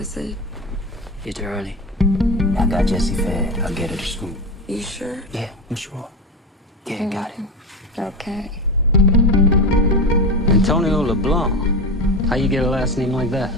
is it? It's early. I got Jesse fed. I'll get her to school. You sure? Yeah, I'm sure. Yeah, got it. Okay. Antonio LeBlanc. How you get a last name like that?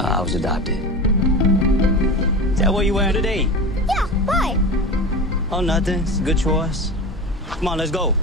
Uh, I was adopted. Is that what you wearing today? Yeah, why? Oh, nothing. It's a good choice. Come on, let's go.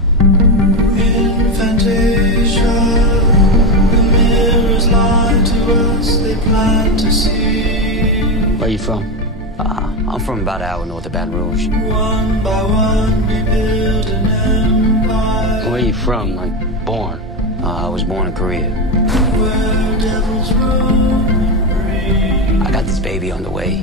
Where you from? Uh, I'm from about an hour north of Baton Rouge. One by one, we build an empire Where are you from? Like, born? Uh, I was born in Korea. where devils roam I got this baby on the way,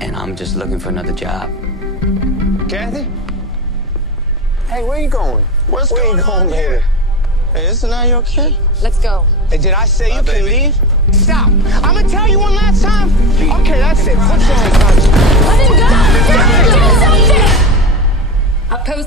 and I'm just looking for another job. Kathy? Hey, where you going? What's where going you going, on baby? here? Hey, isn't that your kid? Let's go. Hey, did I say you Bye, can leave?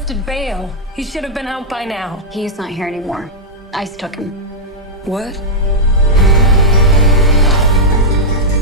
I posted bail. He should have been out by now. He's not here anymore. ICE took him. What?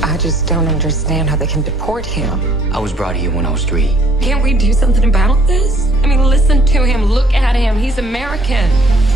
I just don't understand how they can deport him. I was brought here when I was three. Can't we do something about this? I mean, listen to him. Look at him. He's American.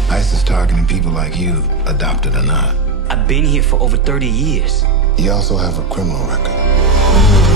ICE is targeting people like you, adopted or not. I've been here for over 30 years. You also have a criminal record.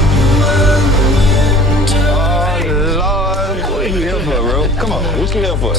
Bro? Come on, what you here for?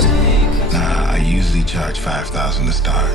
Nah, I usually charge 5000 to start.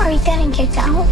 Are you getting kicked out?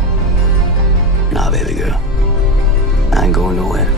Nah, baby girl. I ain't going nowhere.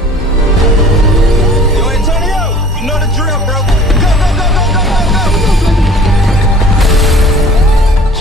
Yo, Antonio! You know the drill, bro. Go, go, go, go, go, go, go!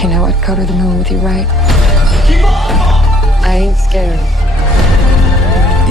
You know I'd go to the moon with you, right? Keep on! I ain't scared.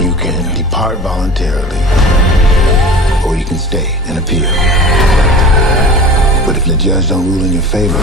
You can depart voluntarily, or you can stay and appeal. But if the judge don't rule in your favor,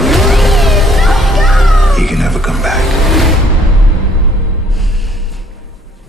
you can never come back.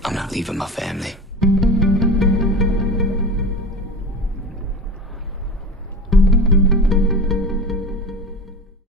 I'm not leaving my family.